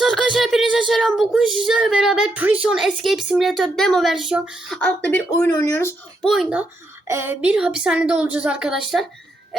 Evet arkadaşlar hepinize selam. Bugün sizlerle beraber Prison Escape Simulator demo versiyon adlı bir oyun oynuyoruz. Bu oyunda e, bir hapishanede olacağız arkadaşlar.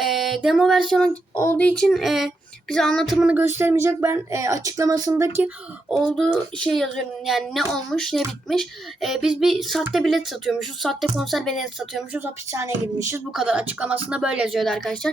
E, demo versiyonu olduğu için e, bize anlatımını göstermeyecek. Ben e, açıklamasındaki olduğu şey yazıyorum. Yani ne olmuş ne bitmiş. E, biz bir sahte bilet satıyormuşuz. Sahte konser bilet satıyormuşuz. Hapishaneye girmişiz. Bu kadar açıklamasında böyle yazıyordu arkadaşlar.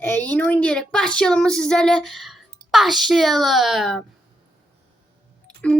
E, yeni oyun diyerek başlayalım mı sizlerle? Başlayalım.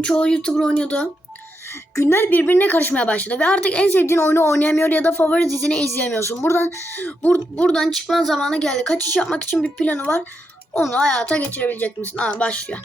Çoğu YouTuber oynuyordu. Günler birbirine karışmaya başladı ve artık en sevdiğin oyunu oynayamıyor ya da favori dizini izleyemiyorsun. Buradan bur, buradan çıkman zamanı geldi. Kaçış yapmak için bir planı var. Onu hayata geçirebilecek misin? Aa başlıyor.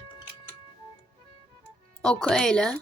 Oku eyle.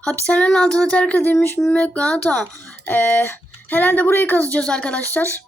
Hapishanenin altında terk edilmiş bir mekan. Tamam. Ee, herhalde burayı kazacağız arkadaşlar.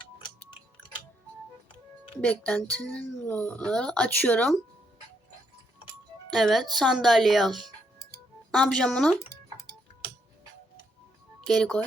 Beklentinin açıyorum. Evet sandalyeyi al. Ne yapacağım bunu? Geri koy.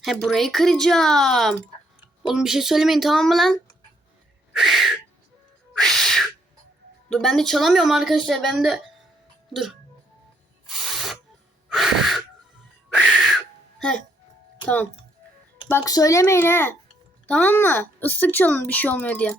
He burayı kıracağım. Oğlum bir şey söylemeyin tamam mı lan? Dur ben de çalamıyorum arkadaşlar. Ben de dur. He tamam. Bak söylemeyin he. Tamam mı? Islık çalın bir şey olmuyor diye.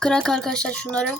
Kırak arkadaşlar şunları.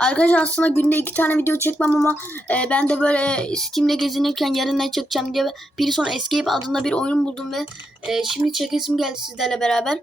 Arkadaşlar aslında günde iki tane video çekmem ama e, ben de böyle Steam'de gezinirken yarın ne çekeceğim diye Prison Escape adında bir oyun buldum ve e, şimdi çekesim geldi sizlerle beraber.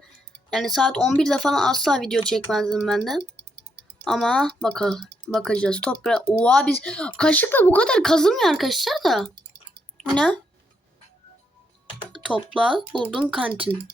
Yani saat 11'de falan asla video çekmezdim ben de. Ama bakalım bakacağız. Toprağa. Oha biz kaşıkla bu kadar kazılmıyor arkadaşlar da. Bu ne? Topla buldum kantin.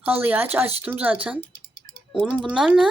Halıyı aç açtım zaten. Oğlum bunlar ne?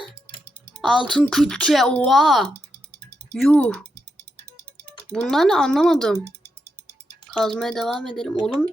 Altın külçe. Oha. Yuh. Bunlar ne anlamadım. Kazmaya devam edelim. Oğlum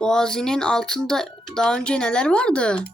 bu hazinenin altında daha önce neler vardı?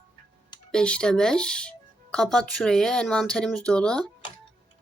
5'te 5. Kapat şurayı. Envanterimiz dolu.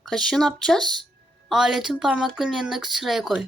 Kaşığı ne yapacağız? Aletin parmaklarının yanındaki sıraya koy.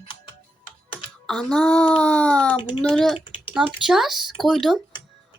Ana bunları ne yapacağız? Koydum.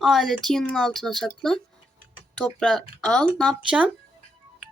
Aleti yanının altına sakla. Toprak al. Ne yapacağım?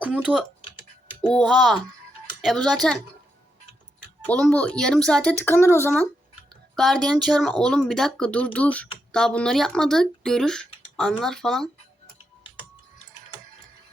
Kumu Oha. E bu zaten Oğlum bu yarım saate tıkanır o zaman. Gardiyanı çağırma. Oğlum bir dakika dur dur. Daha bunları yapmadık. Görür. Anlar falan.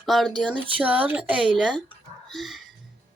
Gardiyanı çağır. Eyle.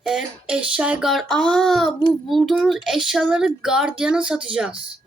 E, eşya gar... Aa bu bulduğumuz eşyaları gardiyana satacağız.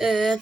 E,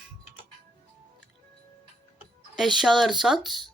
eşyaları sat.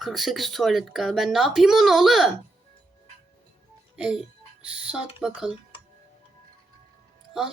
48 tuvalet galiba. Ben ne yapayım onu oğlum? E, sat bakalım. Al.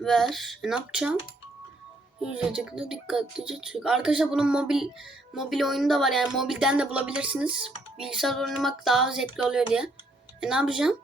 Ver. E, ne yapacağım? Yüzecekte dikkatlice çık. Arkadaşlar bunun mobil mobil oyunu da var yani mobilden de bulabilirsiniz. Bilgisayar oynamak daha zevkli oluyor diye. E ne yapacağım?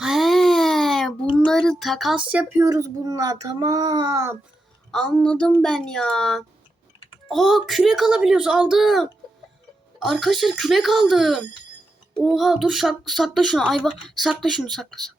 He, bunları takas yapıyoruz bununla. Tamam. Anladım ben ya. Aa kürek alabiliyoruz. Aldım. Arkadaşlar kürek aldım. Oha dur şak, sakla şunu. Ayva sakla şunu sakla sakla.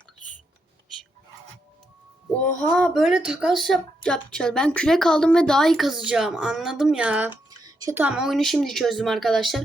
Oha böyle takas yap, yapacağız. Ben kürek aldım ve daha iyi kazacağım. Anladım ya. İşte tamam oyunu şimdi çözdüm arkadaşlar.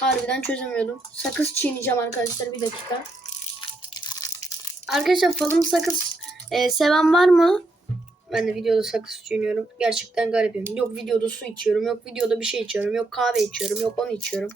Harbiden çözemiyordum. Sakız çiğneyeceğim arkadaşlar bir dakika. Arkadaşlar falım sakız e, seven var mı? Ben de videoda sakız çiğniyorum. Gerçekten garibim. Yok videoda su içiyorum. Yok videoda bir şey içiyorum. Yok kahve içiyorum. Yok onu içiyorum.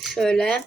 Şöyle.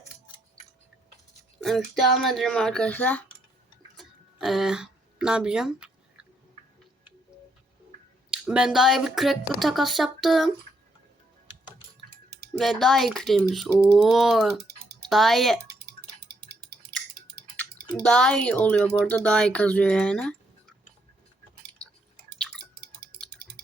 Evet devam edelim arkadaşlar. Ee, ne yapacağım? Ben daha iyi bir crackle takas yaptım. Ve daha iyi kremiz. Oo, daha iyi. Daha iyi oluyor bu arada. Daha iyi kazıyor yani.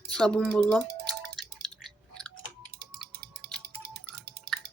Sabun buldum.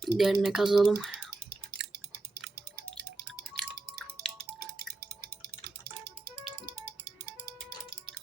Derine kazalım.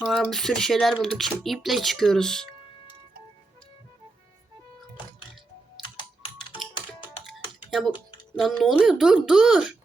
Aa, bir sürü şeyler bulduk. Şimdi iple çıkıyoruz. Ya bu lan ne oluyor? Dur dur.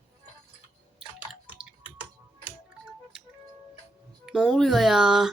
Ne oluyor ya?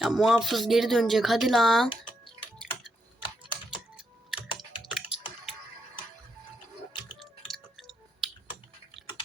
Ya muhafız geri dönecek hadi lan.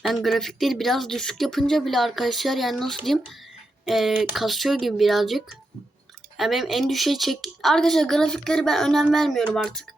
Ben grafikleri biraz düşük yapınca bile arkadaşlar yani nasıl diyeyim eee kasıyor gibi birazcık. Ya benim en düşüğe çek... Arkadaşlar grafikleri ben önem vermiyorum artık.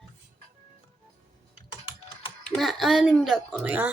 Ben ayarlayayım bir dakika onu ya.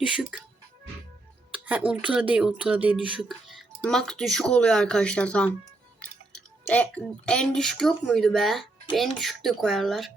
Düşük. Ha, ultra değil ultra değil düşük. Max düşük oluyor arkadaşlar tamam. E, en düşük yok muydu be? En düşük de koyarlar.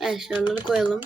Evet şunları koyalım.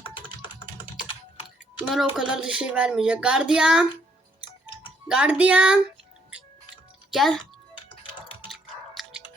Bunlara o kadar da şey vermeyecek. Gardiyan. Gardiyan. Gel.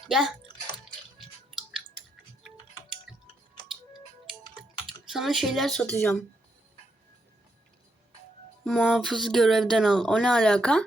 Gel. Sana şeyler satacağım. Muhafız görevden al. O ne alaka?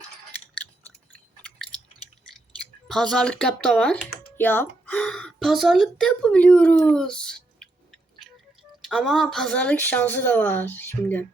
Pazarlık yap da var. Yap. Pazarlık da yapabiliyoruz. Ama pazarlık şansı da var şimdi.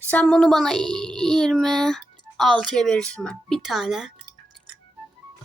Sen bunu bana 26'ya verirsin bak. Bir tane.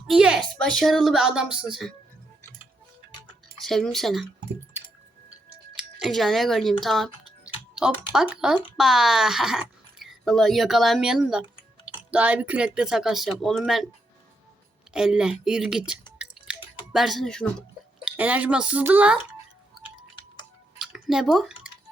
Yes. Başarılı bir adamsın sen. Sevdim seni. Önce göreyim tamam. Hop bak hoppa. Valla yakalanmayalım da. Daha bir kürekle takas yap. Oğlum ben elle. Yürü git. Versene şunu. Enerjim sızdı lan. Ne bu?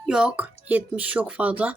Yok. 70 çok fazla.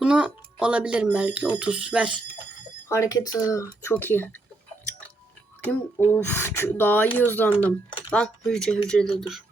Bunu olabilirim belki. 30 ver. Hareket hızı çok iyi. Bakayım. Of daha iyi hızlandım. Bak hücre hücrede dur.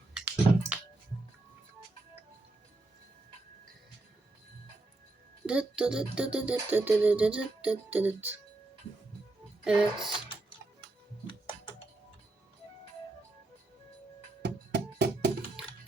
Evet.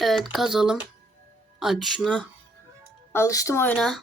Evet kazalım. Hadi şunu. Alıştım oyuna.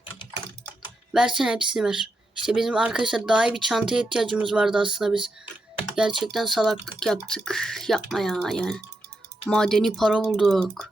Versene hepsini ver. İşte bizim arkadaşlar daha iyi bir çantaya ihtiyacımız vardı aslında biz. Gerçekten salaklık yaptık. Yapma ya yani. Madeni para bulduk.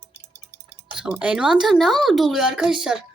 Envanter ne anla doluyor arkadaşlar.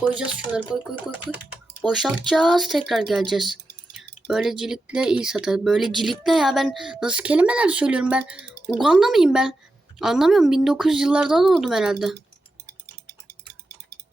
Koyacağız şunları koy koy koy koy. Boşaltacağız tekrar geleceğiz. Böylecilikle iyi satar. Böylecilikle ya ben nasıl kelimeler söylüyorum ben. Uganda mıyım ben? Anlamıyorum 1900 yıllarda doğdum herhalde.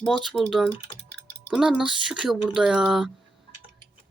Bot buldum. Bunlar nasıl çıkıyor burada ya?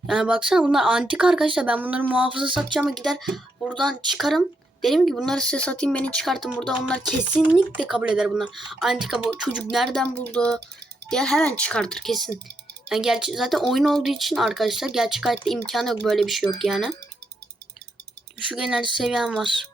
Yani baksana bunlar antik arkadaşlar. Ben bunları muhafaza satacağıma gider buradan çıkarım. Derim ki bunları size satayım beni çıkartın burada. Onlar kesinlikle kabul eder bunlar. Antika bu çocuk nereden buldu diye hemen çıkartır kesin. Yani gerçi zaten oyun olduğu için arkadaşlar gerçek hayatta imkanı yok böyle bir şey yok yani. Düşük enerji seviyem var.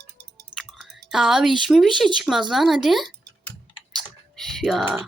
Ya abi hiç mi bir şey çıkmaz lan hadi. Üf ya.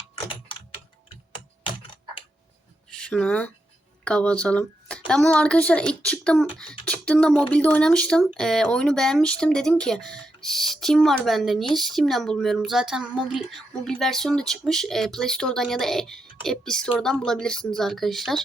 Şunu kapatalım. Ben bunu arkadaşlar ilk çıktım çıktığında mobilde oynamıştım. Ee, oyunu beğenmiştim. Dedim ki Steam var bende. Niye Steam'den bulmuyorum? Zaten mobil mobil versiyonu da çıkmış. Ee, Play Store'dan ya da e- App Store'dan bulabilirsiniz arkadaşlar.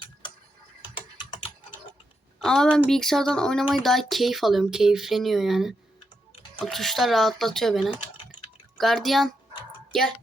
Ama ben bilgisayardan oynamayı daha keyif alıyorum. Keyifleniyor yani. O tuşlar rahatlatıyor beni. Gardiyan gel.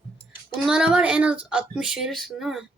Bunlara var en az 60 verirsin değil mi?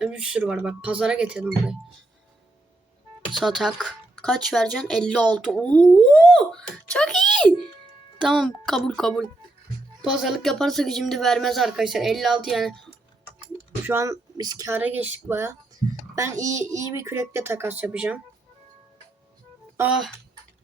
Bir sürü var bak pazara getirdim burayı. Satak. Kaç vereceksin? 56. Oo! Çok iyi. Tamam kabul kabul. Pazarlık yaparsak şimdi vermez arkadaşlar. 56 yani. Şu an biz kâra geçtik baya. Ben iyi iyi bir kürekle takas yapacağım. Ah.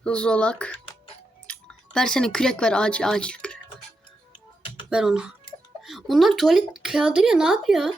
Hızlı olak. Versene kürek ver acil acil kürek ver. Onu. Bunlar tuvalet kağıdıyla ne yapıyor?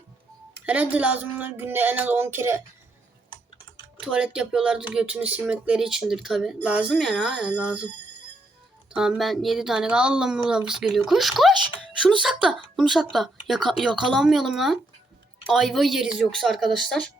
Herhalde lazım bunlar günde en az 10 kere tuvalet yapıyorlardı götünü silmekleri içindir tabi. Lazım yani ha yani lazım. Tamam ben 7 tane Allah muhafız geliyor. Koş koş. Şunu sakla. Bunu sakla. Yaka yakalanmayalım lan. Ayva yeriz yoksa arkadaşlar.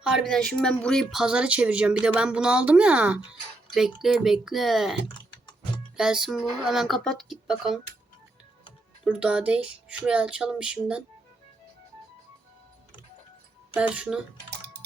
Harbiden şimdi ben burayı pazara çevireceğim. Bir de ben bunu aldım ya. Bekle bekle. Gelsin bu. Hemen kapat git bakalım. Dur daha değil. Şuraya açalım şimdiden. Ver şunu.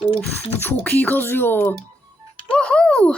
Of bu çok iyi kazıyor. Woohoo!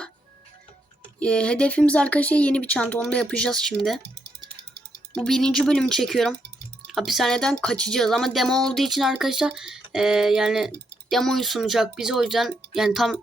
Ee, hedefimiz arkadaşlar yeni bir çanta. Onu da yapacağız şimdi. Bu birinci bölümü çekiyorum. Hapishaneden kaçacağız ama demo olduğu için arkadaşlar ee, yani demoyu sunacak bize o yüzden yani tam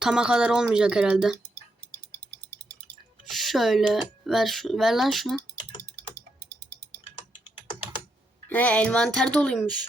tama kadar olmayacak herhalde. Şöyle ver şu ver lan şunu. He envanter doluymuş.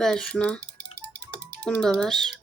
Ver şuna. Bunu da ver.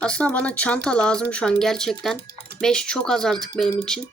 Aslında bana çanta lazım şu an gerçekten. 5 çok az artık benim için.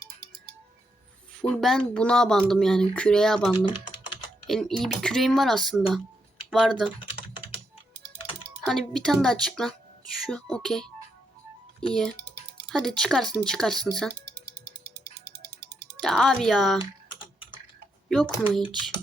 Full ben buna abandım yani. Küreye abandım. Benim iyi bir küreğim var aslında. Vardı. Hani bir tane daha çık lan. Şu okey. İyi. Hadi çıkarsın çıkarsın sen. Ya abi ya. Yok mu hiç?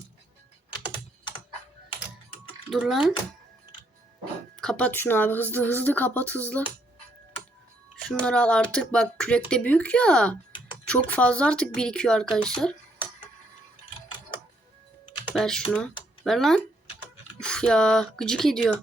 Dur lan. Kapat şunu abi. Hızlı hızlı kapat hızlı. Şunları al artık. Bak kürek de büyük ya. Çok fazla artık birikiyor arkadaşlar. Ver şunu. Ver lan. Uf ya. Gıcık ediyor.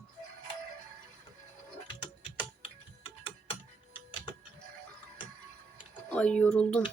Ay yoruldum.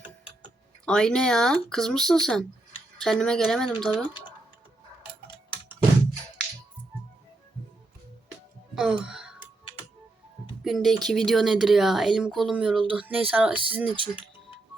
Ay ne ya? Kız mısın sen? Kendime gelemedim tabi. Oh. Günde iki video nedir ya? Elim kolum yoruldu. Neyse sizin için.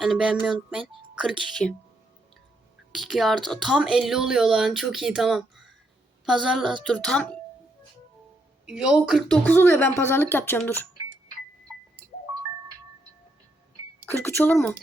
Yani beğenmeyi unutmayın. 42. 42 artı. Tam 50 oluyor lan. Çok iyi tamam. Pazarla dur tam. Yo 49 oluyor. Ben pazarlık yapacağım dur. 43 olur mu?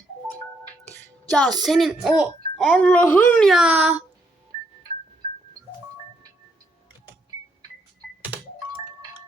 Ya senin o Allah'ım ya.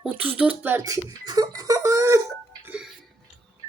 Otuz dört verdi.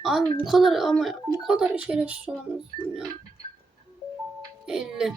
Abi bu kadar ama bu kadar şerefsiz olamazsın ya. 50.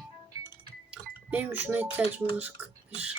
Benim şuna ihtiyacım var. 41.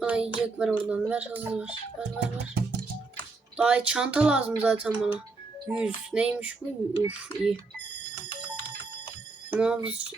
Bana yiyecek ver oradan. Ver hızlı ver. Ver ver ver. Daha iyi çanta lazım zaten bana. 100. Neymiş bu? Uf iyi. Muhafız,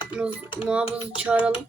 muhafızı çağıralım.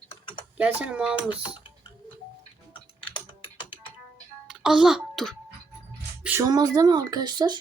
Gelsene muhafız. Allah dur. Bir şey olmaz değil mi arkadaşlar?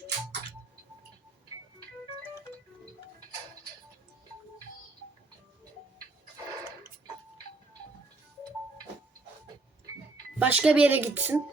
Başka bir yere gitsin.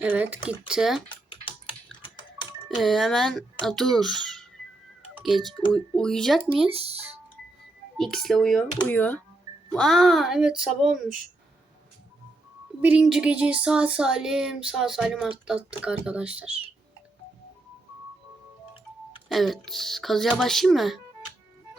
Evet gitti. Ee, hemen a, dur. Geç uy- uyuyacak mıyız? X ile uyuyor. Uyuyor. Aa evet sabah olmuş. Birinci geceyi sağ salim sağ salim atlattık arkadaşlar. Evet. Kazıya başlayayım mı?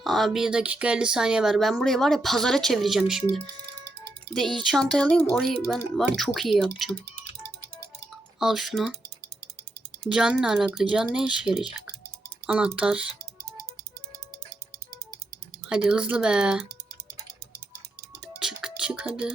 Aa bir dakika 50 saniye var. Ben burayı var ya pazara çevireceğim şimdi. Bir de iyi çantayı alayım. Orayı ben var çok iyi yapacağım. Al şunu. Can ne alaka? Can ne işe yarayacak? Anahtar. Hadi hızlı be. Çık hadi.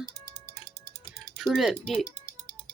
Şöyle bir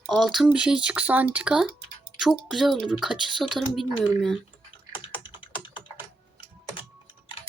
altın bir şey çıksa antika çok güzel olur. Kaçı satarım bilmiyorum yani.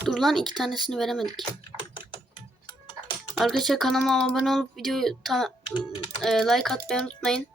Dur lan iki tanesini veremedik. Arkadaşlar kanalıma abone olup videoyu ta, e, like atmayı unutmayın.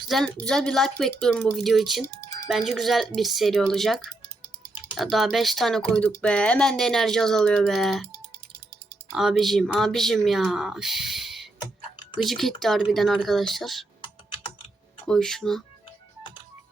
Güzel, güzel bir like bekliyorum bu video için. Bence güzel bir seri olacak. Ya daha 5 tane koyduk be. Hemen de enerji azalıyor be. Abicim, abicim ya. Üf. Gıcık etti harbiden arkadaşlar. Koy şunu.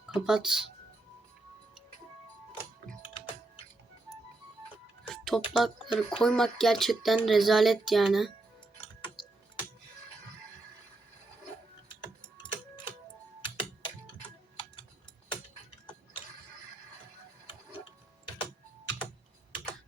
Kapat. Şu toplakları koymak gerçekten rezalet yani.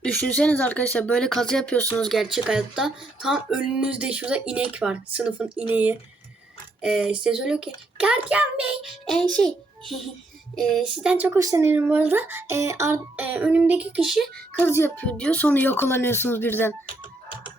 Düşünseniz arkadaşlar böyle kazı yapıyorsunuz gerçek hayatta. Tam önünüzde şurada inek var. Sınıfın ineği. Ee, size söylüyor ki Gardiyan Bey e, şey e, sizden çok hoşlanıyorum bu arada. E, ar- e, önümdeki kişi kazı yapıyor diyor. Sonra yakalanıyorsunuz birden.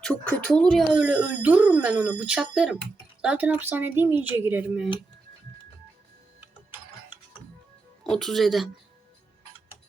Çok kötü olur ya öyle öldürürüm ben onu bıçaklarım. Zaten hapishanedeyim iyice girerim yani. 37.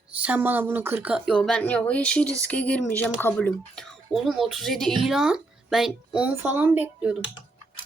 Sen bana bunu 40'a... Yok ben yok yeşil riske girmeyeceğim kabulüm. Oğlum 37 iyi lan. Ben 10 falan bekliyordum.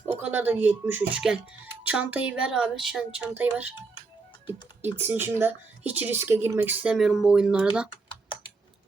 O kadar da 73 gel. Çantayı ver abi. Sen çantayı ver. Git, gitsin şimdi. Hiç riske girmek istemiyorum bu oyunlarda.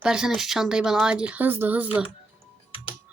Versene şu çantayı bana acil. Hızlı hızlı.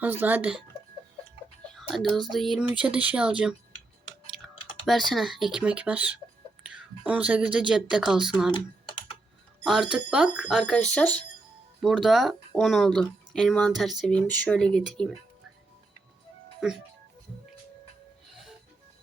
Hızlı hadi. Hadi hızlı 23'e de şey alacağım. Versene ekmek ver. 18'de cepte kalsın abi. Artık bak arkadaşlar. Burada 10 oldu. Envanter seviyemiz şöyle getireyim.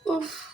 Of.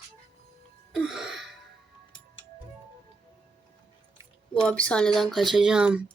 Bu hapishaneden kaçacağım.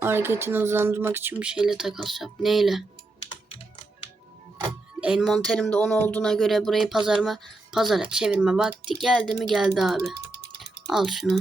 Hareketini hızlandırmak için bir şeyle takas yap. Neyle? Envanterimde 10 olduğuna göre burayı pazarma pazara çevirme vakti geldi mi geldi abi. Al şunu.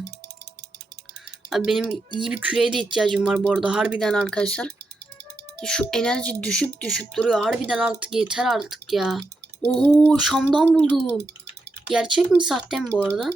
Abi benim iyi bir küreye de ihtiyacım var bu arada harbiden arkadaşlar. Şu enerji düşüp düşüp duruyor. Harbiden artık yeter artık ya. Oo Şam'dan buldum. Gerçek mi sahte mi bu arada?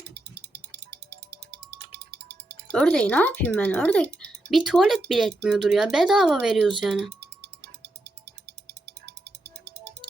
Ördeği ne yapayım ben? Ördek bir tuvalet bile etmiyordur ya. Bedava veriyoruz yani.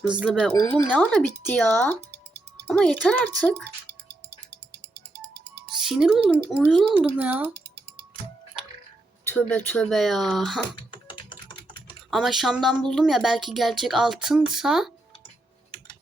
Hızlı be. Oğlum ne ara bitti ya? Ama yeter artık. Sinir oldum. Uyuz oldum ya. Tövbe tövbe ya. Ama Şam'dan buldum ya belki gerçek altınsa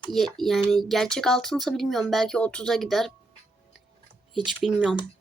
ye- yani gerçek altınsa bilmiyorum belki 30'a gider. Hiç bilmiyorum.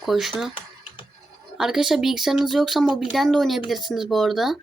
Koy şunu. Arkadaşlar bilgisayarınız yoksa mobilden de oynayabilirsiniz bu arada.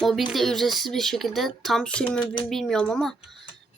Mobilde ücretsiz bir şekilde tam sürümü bi- bilmiyorum ama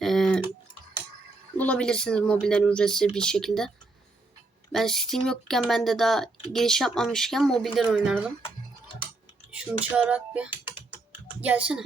e, bulabilirsiniz mobilden ücretsiz bir şekilde. Ben Steam yokken ben de daha giriş yapmamışken mobilden oynardım. Şunu çağırak bir. Gelsene.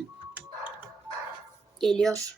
Geliyor.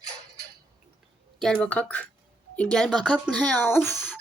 Gel bakak. E, gel bakak ne ya of.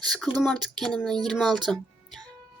Sıkıldım artık kendimden 26.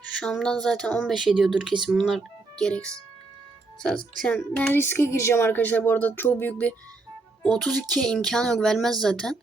Şam'dan zaten 15 ediyordur kesin bunlar gereksiz. Sen, sen ben riske gireceğim arkadaşlar bu arada çok büyük bir 32 imkan yok vermez zaten.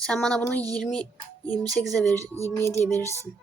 Sen bana bunu 20 28'e verir 27'ye verirsin.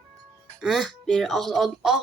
Heh, verir. Ah, ah, ah.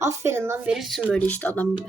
Aferin lan verirsin böyle işte adam gibi.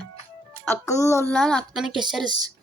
Akıllı ol lan aklını keseriz.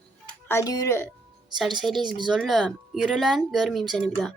Hadi yürü. Serseriyiz biz oğlum. Yürü lan görmeyeyim seni bir daha.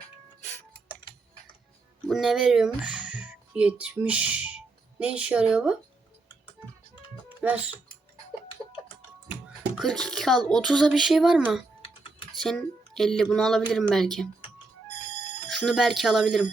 Bu ne veriyormuş? 70. Ne işe yarıyor bu? Ver. 42 kal. 30'a bir şey var mı? Senin 50 bunu alabilirim belki. Şunu belki alabilirim.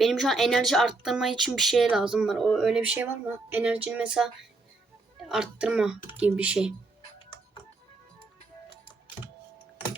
Benim şu an enerji arttırma için bir şey lazım var. O öyle bir şey var mı? Enerjini mesela arttırma gibi bir şey.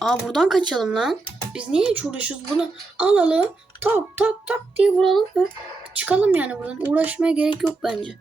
Aa buradan kaçalım lan. Biz niye hiç uğraşıyoruz bunu? Alalım. Tak tak tak diye vuralım. ve Çıkalım yani buradan. Uğraşmaya gerek yok bence.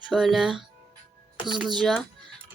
Şöyle hızlıca.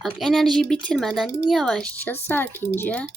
Bak enerjiyi bitirmeden yavaşça sakince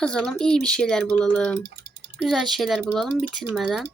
kazalım. iyi bir şeyler bulalım. Güzel şeyler bulalım bitirmeden.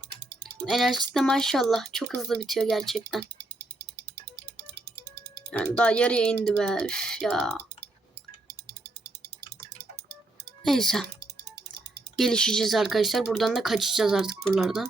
Enerjisi de maşallah çok hızlı bitiyor gerçekten. Yani daha yarıya indi be. Üf ya. Neyse. Gelişeceğiz arkadaşlar. Buradan da kaçacağız artık buralardan.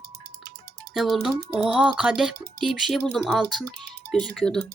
Ne buldum? Oha kadeh diye bir şey buldum. Altın gözüküyordu.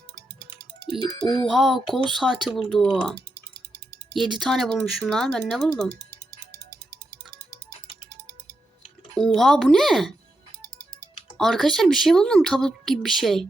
Oha kol saati buldu. 7 tane bulmuşum lan. Ben ne buldum? Oha bu ne? Arkadaşlar bir şey buldum. Tabut gibi bir şey.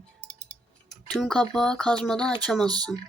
Tüm kapağı kazmadan açamazsın.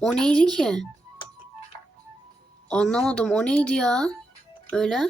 O neydi ki? Anlamadım. O neydi ya? Öyle.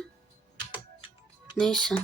Neyse.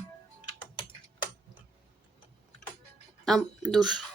Lan dur.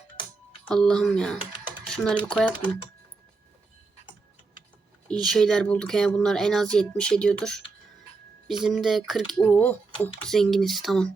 Allah'ım ya. Şunları bir koyak mı? İyi şeyler bulduk ya. Bunlar en az 70 ediyordur. Bizim de 40. Oo, oh, zenginiz tamam.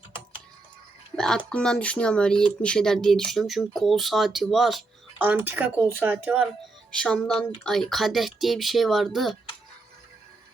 Ben aklımdan düşünüyorum öyle 70 eder diye düşünüyorum. Çünkü kol saati var. Antika kol saati var. Şam'dan ay kadeh diye bir şey vardı.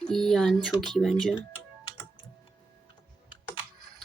İyi yani çok iyi bence.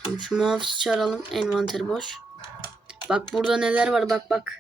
Tamam şu muhafızı çağıralım. Envanter boş. Bak burada neler var bak bak.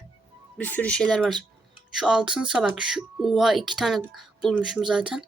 Bir sürü şeyler var. Şu altınsa bak şu oha iki tane bulmuşum zaten.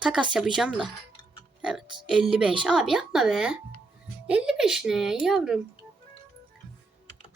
Takas yapacağım da. Evet 55. Abi yapma be. 55 ne yavrum?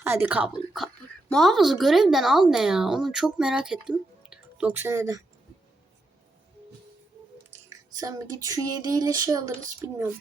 Hadi kabul kabul. Muhafızı görevden al ne ya? Onu çok merak ettim. 97. Sen bir git şu 7 ile şey alırız bilmiyorum.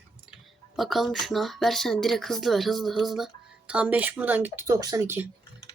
Bakalım şuna. Versene direkt hızlı ver. Hızlı hızlı. Tam 5 buradan gitti 92.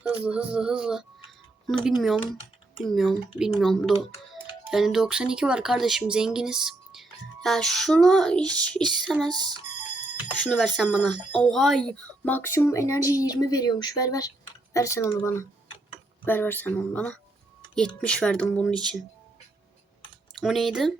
Hızlı hızlı hızlı. Bunu bilmiyorum. Bilmiyorum. Bilmiyorum. Do yani 92 var kardeşim zenginiz. Ya şunu hiç istemez. Şunu versen bana. Oha maksimum enerji 20 veriyormuş. Ver ver. Ver sen onu bana. Ver ver sen onu bana. 70 verdim bunun için. O neydi?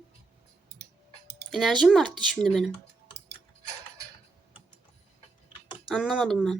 Enerjim mi arttı şimdi benim? Anlamadım ben.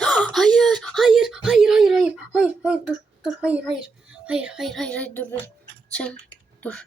Hayır, hayır, hayır, hayır, hayır, hayır, hayır, dur, dur, hayır, hayır, hayır, hayır, hayır, hayır, dur, dur, sen, dur.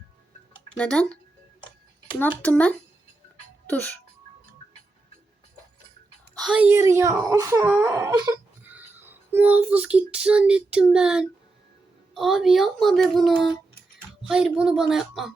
Neden? Ne yaptım ben? Dur. Hayır ya. Muhafız gitti zannettim ben. Abi yapma be bunu. Hayır bunu bana yapma.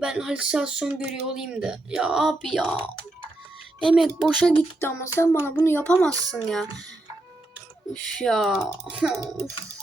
Ben halüsinasyon görüyor olayım da. Ya abi ya. Emek boşa gitti ama sen bana bunu yapamazsın ya. Üf ya.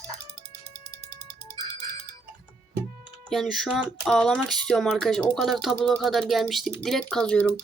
Yani şu an ağlamak istiyorum arkadaşlar. O kadar tabula kadar gelmiştik. Direkt kazıyorum.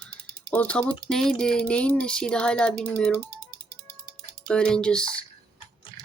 O tabut neydi? Neyin nesiydi hala bilmiyorum. Öğreneceğiz.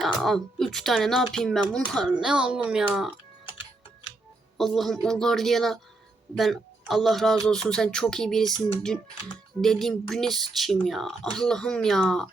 Ya. Üç tane ne yapayım ben? Bunlar ne oğlum ya? Allah'ım o gardiyana ben Allah razı olsun sen çok iyi birisin dün dediğim güne sıçayım ya. Allah'ım ya.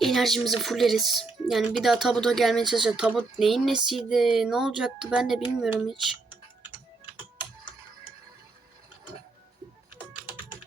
Enerjimizi fulleriz. Yani bir daha tabuta gelmeye çalışacak. Tabut neyin nesiydi? Ne olacaktı ben de bilmiyorum hiç.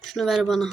Şunu ver bana.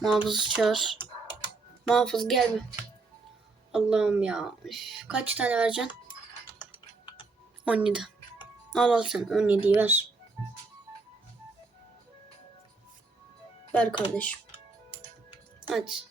Muhafızı çağır. Muhafız gel bir. Allah'ım ya. Üf, kaç tane vereceksin? 17. Al al sen 17'yi ver. Ver kardeşim. Hadi.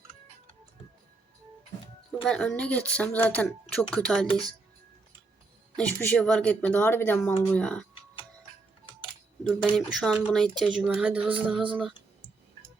Ben önüne geçsem zaten çok kötü haldeyiz. Hiçbir şey fark etmedi. Harbiden mal bu ya. Dur benim şu an buna ihtiyacım var. Hadi hızlı hızlı.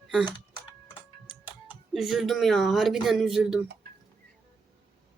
Heh. Üzüldüm ya. Harbiden üzüldüm.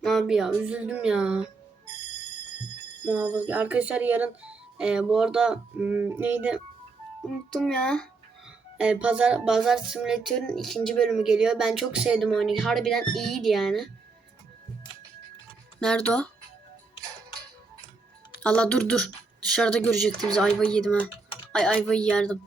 Abi ya üzüldüm ya. Muhafız. Arkadaşlar yarın e, bu arada hmm, neydi? Unuttum ya. E, pazar Pazar Simülatör'ün ikinci bölümü geliyor. Ben çok sevdim oyunu. Harbiden iyiydi yani. Nerede o? Allah dur dur. Dışarıda görecekti bizi. Ayvayı yedim ha. Ay ayvayı yerdim.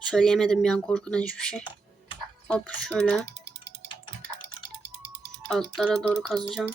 Söyleyemedim an korkudan hiçbir şey. Hop şöyle. Altlara doğru kazacağım.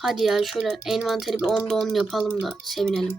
Hadi ya şöyle envanteri bir 10'da 10 yapalım da sevinelim.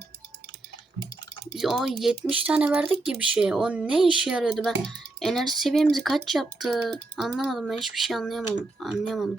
Biz o 70 tane verdik gibi bir şey. O ne işe yarıyordu ben? Enerji seviyemizi kaç yaptı? Anlamadım ben hiçbir şey anlayamadım. Anlayamadım.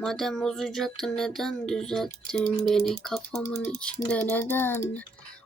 Madem bozacaktı neden düzelttin beni? Kafamın içinde neden?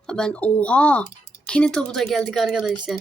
Ha Ben oha! Kendi tabuta geldik arkadaşlar.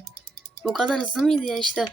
Bu kadar hızlı mıydı ya işte.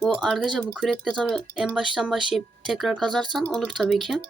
Bu arkadaşlar bu kürekle tabi en baştan başlayıp tekrar kazarsan olur tabii ki.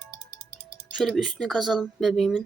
Şöyle bir üstünü kazalım bebeğimin.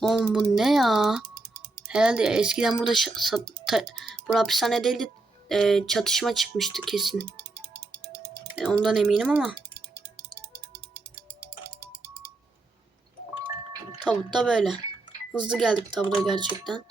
Oğlum bu ne ya? Herhalde eskiden burada bu hapishane değildi. e, çatışma çıkmıştı kesin. E, ondan eminim ama. Tabut da böyle. Hızlı geldik tabuda gerçekten.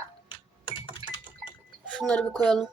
Şunları bir koyalım.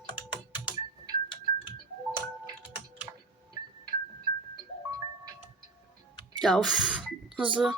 Ya of. Hızlı.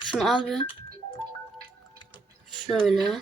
Şunu al bir. Şöyle.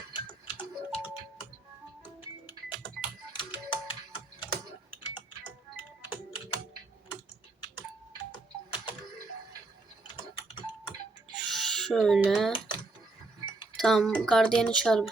Tamam gardiyanı çağır.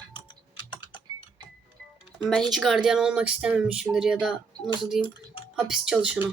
Ben hiç gardiyan olmak istememişimdir ya da nasıl diyeyim hapis çalışanı.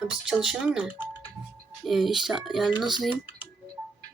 Hapis çalışanı ne? Ee, işte yani nasıl diyeyim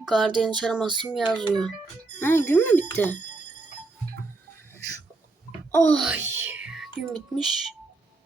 gardiyanı çağıramazsın yazıyor. Ha gün mü bitti? Ay gün bitmiş.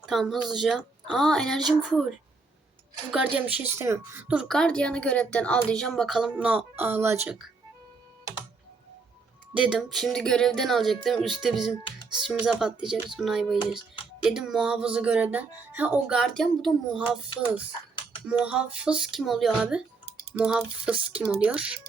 Tamam hızlıca. Aa enerjim full. Gardiyan bir şey istemiyorum. Dur gardiyanı görevden al diyeceğim bakalım ne alacak. Dedim. Şimdi görevden alacaktım. Üste bizim sıçımıza patlayacak. Sonra ayva. Dedim muhafızı görevden. Ha o gardiyan bu da muhafız. Muhafız kim oluyor abi? Muhafız kim oluyor? Şu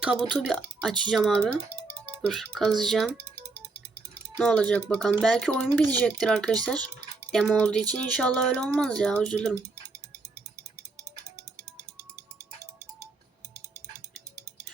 tabutu bir açacağım abi. Dur kazacağım. Ne olacak bakalım. Belki oyun bitecektir arkadaşlar. Demo olduğu için inşallah öyle olmaz ya. Üzülürüm.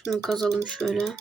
Şunu kazalım şöyle.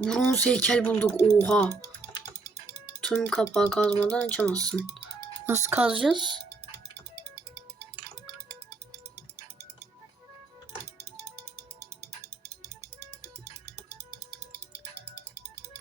Bronz heykel bulduk. Oha. Tüm kapağı kazmadan açamazsın. Nasıl kazacağız?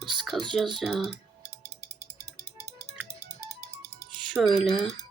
Nasıl kazacağız ya? Şöyle.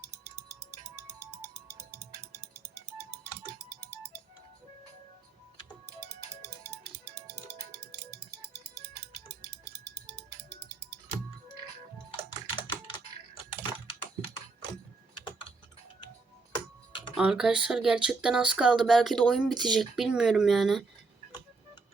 Arkadaşlar gerçekten az kaldı. Belki de oyun bitecek. Bilmiyorum yani.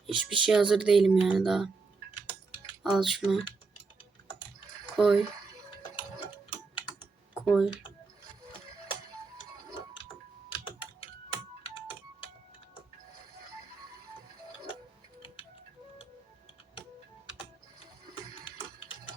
Hiçbir şey hazır değilim yani daha. Al şunu. Koy. Koy.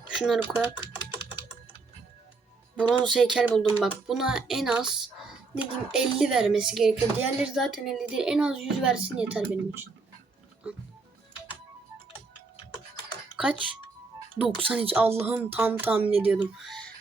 Şunları koyak. Bronz heykel buldum bak. Buna en az dediğim 50 vermesi gerekiyor. Diğerleri zaten 50 değil. En az 100 versin yeter benim için. Kaç? 90 hiç Allah'ım tam tahmin ediyordum.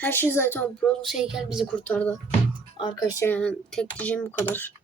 Her şey zaten bronz heykel bizi kurtardı. Arkadaşlar yani tek diyeceğim bu kadar.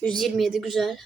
127 güzel.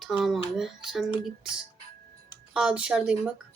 Tamam abi. Sen bir git. Aa dışarıdayım bak.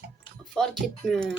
Fark etmiyor.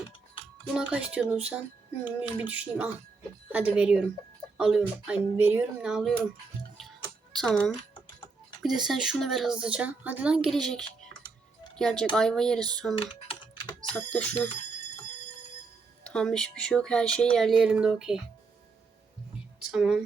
Buna kaç diyordun sen? Hmm, yüz bir düşüneyim. Ah. Hadi veriyorum. Alıyorum. Ay veriyorum ne alıyorum. Tamam. Bir de sen şunu ver hızlıca. Hadi lan gelecek. Gelecek ayva yeriz sonra. Sakla şunu. Tamam hiçbir şey yok. Her şey yerli yerinde okey. Tamam.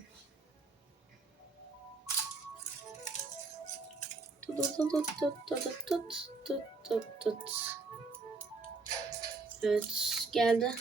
Tut tut tut tut tut tut tut tut tut. Evet geldi.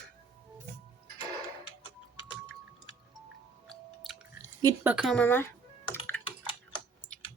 Git bakalım hemen.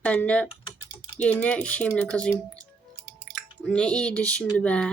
Ben de yeni şeyimle kazayım. Ne iyidir şimdi be.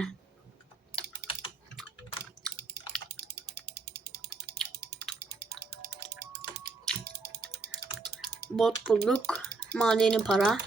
Bot bulduk. Madeni para.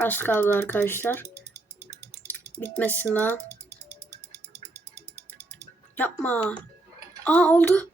Az kaldı arkadaşlar. Bitmesin lan. Yapma. Aa oldu.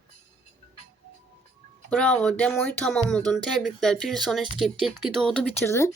Bravo. Demoyu tamamladın. Tebrikler. Prison Escape Detki doğdu bitirdi.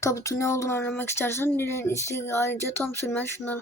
Tabutun ne olduğunu öğrenmek istersen dileğin isteği ayrıca tam sürmen şunları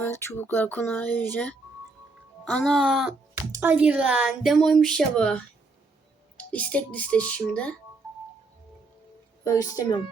evet, çubuklar konu iyice. Ana. Hayır lan. Demoymuş ya bu. İstek listesi şimdi. Böyle istemiyorum.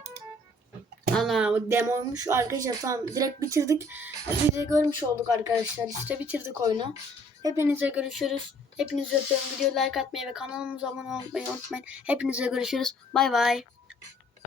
Ana bu demoymuş arkadaşlar tamam direkt bitirdik. Biz de görmüş olduk arkadaşlar işte bitirdik oyunu. Hepinize görüşürüz. Hepinizi öpüyorum. Video like atmayı ve kanalımıza abone olmayı unutmayın. Hepinize görüşürüz. Bay bay.